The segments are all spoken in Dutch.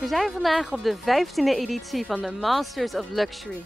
We zijn vandaag op de 15e editie van de Masters of Luxury.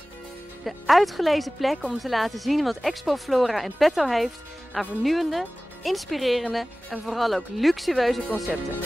De uitgelezen plek om te laten zien wat Expo Flora en Petto heeft aan vernieuwende, inspirerende en vooral ook luxueuze concepten.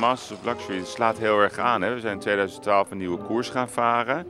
Masters of Luxury slaat heel erg aan. Hè? We zijn in 2012 een nieuwe koers gaan varen.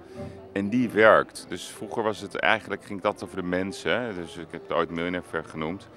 En die werkt. Dus vroeger was het eigenlijk, ging dat over de mensen. Hè? Dus ik heb het ooit Millionaire genoemd.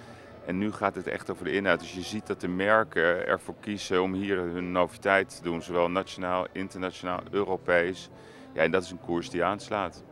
En nu gaat het echt over de inhoud. Dus je ziet dat de merken ervoor kiezen om hier hun noviteit te doen. Zowel nationaal, internationaal, Europees. Ja, en dat is een koers die aanslaat.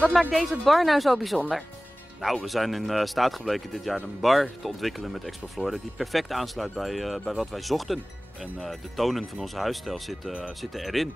Wat maakt deze bar nou zo bijzonder? Nou, we zijn in uh, staat gebleken dit jaar een bar te ontwikkelen met Expo die perfect aansluit bij, uh, bij wat wij zochten. En uh, de tonen van onze huisstijl zitten, zitten erin.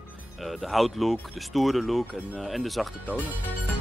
de houtlook, de stoere look en, en de zachte tonen.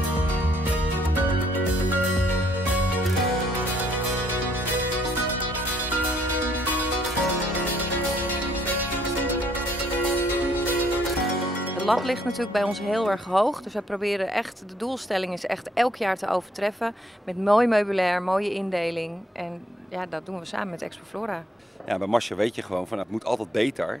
De lat ligt natuurlijk bij ons heel erg hoog. Dus we proberen echt, de doelstelling is echt elk jaar te overtreffen. Met mooi meubilair, mooie indeling. En ja, dat doen we samen met Expo Flora. Ja, bij Masha weet je gewoon van het moet altijd beter.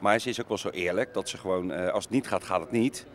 Maar ze is ook wel zo eerlijk dat ze gewoon, als het niet gaat, gaat het niet.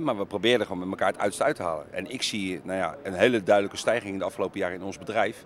Maar we proberen gewoon met elkaar het uiterste uit te halen. En ik zie nou ja, een hele duidelijke stijging in de afgelopen jaren in ons bedrijf.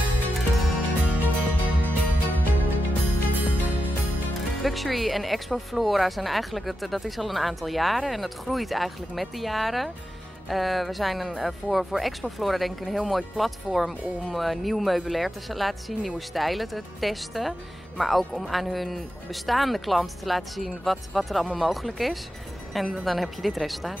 Luxury en Expo Flora zijn eigenlijk, dat is al een aantal jaren en dat groeit eigenlijk met de jaren. Uh, we zijn een, uh, voor, voor Expo Flora denk ik een heel mooi platform om uh, nieuw meubilair te laten zien, nieuwe stijlen te testen. Maar ook om aan hun bestaande klanten te laten zien wat, wat er allemaal mogelijk is. En dan heb je dit resultaat.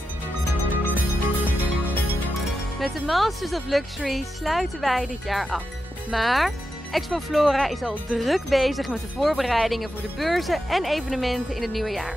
Met de Masters of Luxury sluiten wij dit jaar af. Maar Expo Flora is al druk bezig met de voorbereidingen voor de beurzen en evenementen in het nieuwe jaar.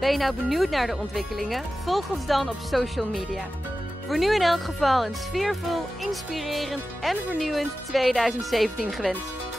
Ben je nou benieuwd naar de ontwikkelingen? Volg ons dan op social media. Voor nu in elk geval een sfeervol, inspirerend en vernieuwend 2017 gewenst.